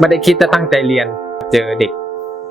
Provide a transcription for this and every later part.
ไม่ได้คิดจะตั้งใจเรียน เจอเด็ก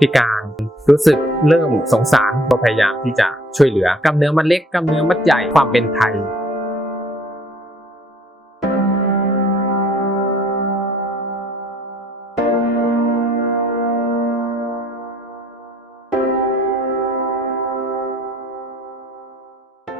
พิการรู้สึกเริ่มสงสารก็พยายามที่จะช่วยเหลือกล้ามเนื้อมัดเล็กกล้ามเนื้อมัดใหญ่ความเป็นไทย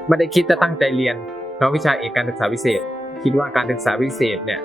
ไม่ได้คิดจะตั้งใจเรียนเพราะวิชาเอกการศึกษาพิเศษ คิดว่าการศึกษาพิเศษเนี่ย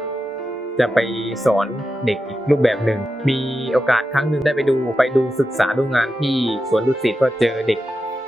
จะไปสอนเด็กอีกรูปแบบหนึ่ง มีโอกาสครั้งหนึ่งได้ไปดูไปดูศึกษาดูงานที่สวนดุสิตก็เจอเด็ก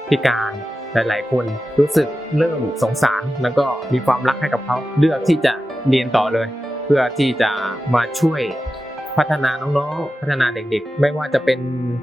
พิการหลาย ๆ คนรู้สึกเริ่มสงสาร แล้วก็มีความรักให้กับเขาเลือกที่จะเรียนต่อเลย เพื่อที่จะมาช่วยพัฒนาน้องๆ พัฒนาเด็กๆ ไม่ว่าจะเป็น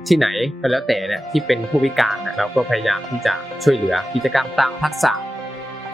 ที่ไหนก็แล้วแต่เนี่ยที่เป็นผู้พิการเราก็พยายามที่จะช่วยเหลือกิจกรรมตามทักษะ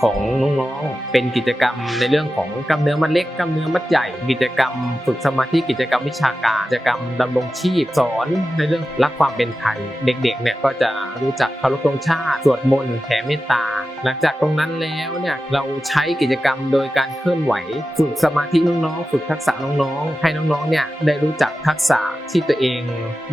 ของน้องๆ เป็นกิจกรรมในเรื่องของกล้ามเนื้อมัดเล็กกล้ามเนื้อมัดใหญ่ กิจกรรมฝึกสมาธิกิจกรรมวิชาการกิจกรรมดำรงชีพสอนในเรื่องรักความเป็นไทย เด็กๆเนี่ยก็จะรู้จักเคารพธงชาติสวดมนต์แผ่เมตตา หลังจากตรงนั้นแล้วเนี่ยเราใช้กิจกรรมโดยการเคลื่อนไหว ฝึกสมาธิน้องๆ ฝึกทักษะน้องๆ ให้น้องๆเนี่ยได้รู้จักทักษะที่ตัวเอง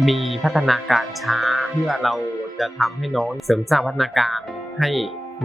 มีพัฒนาการช้า เพื่อเราจะทำให้น้องเสริมสร้างพัฒนาการให้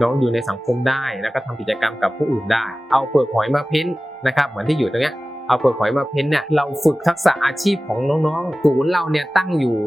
น้องอยู่ในสังคมได้แล้วก็ทำกิจกรรมกับผู้อื่นได้ เอาเปลือกหอยมาเพ้นนะครับเหมือนที่อยู่ตรงเนี้ยเอาเปลือกหอยมาเพ้นเนี่ยเราฝึกทักษะอาชีพของน้องๆศูนย์เราเนี่ยตั้งอยู่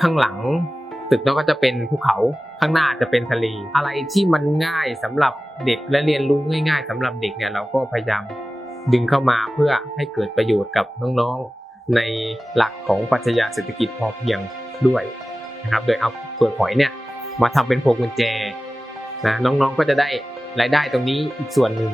ข้างหลัง ตึกน้องก็จะเป็นภูเขาข้างหน้าจะเป็นทะเล อะไรที่มันง่ายสำหรับเด็กและเรียนรู้ง่าย ๆสำหรับเด็กเนี่ยเราก็พยายามดึงเข้ามาเพื่อให้เกิดประโยชน์กับน้องๆ ในหลักของปรัชญาเศรษฐกิจพอเพียงด้วยนะครับโดยเอาเปลือกหอยเนี่ยมาทำเป็นพวงกุญแจ นะน้องๆก็จะได้รายได้ตรงนี้อีกส่วนหนึ่ง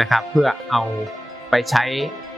นะครับเพื่อเอาไปใช้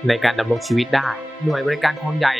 ในการดำรงชีวิตได้ หน่วยบริการคลองใหญ่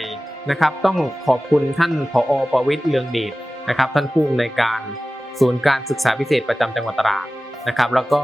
นะครับ ต้องขอบคุณท่านผอประวิตรเลืองเดชนะครับ ท่านผู้อำนการศูนย์การศึกษาพิเศษประจำจังหวัดตราดนะครับ แล้วก็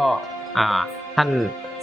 ท่าน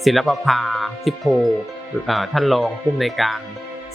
ศิลปภาทิพโพอ่าท่านรองผู้อำนการ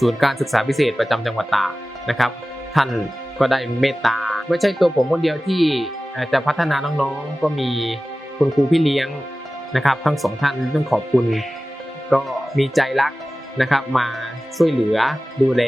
ศูนย์การศึกษาพิเศษประจำจังหวัดตราดนะครับ ท่านก็ได้เมตตาไม่ใช่ตัวผมคนเดียวที่ จะพัฒนาน้องๆ ก็มีคุณครูพี่เลี้ยงนะครับ ทั้งสองท่านต้องขอบคุณ ก็มีใจรักนะครับมาช่วยเหลือดูแล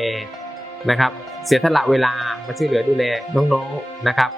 นะครับ เสียสละเวลามาช่วยเหลือดูแลน้องๆนะครับ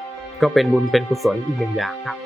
ก็เป็นบุญเป็นกุศลอีกหนึ่งอย่างครับ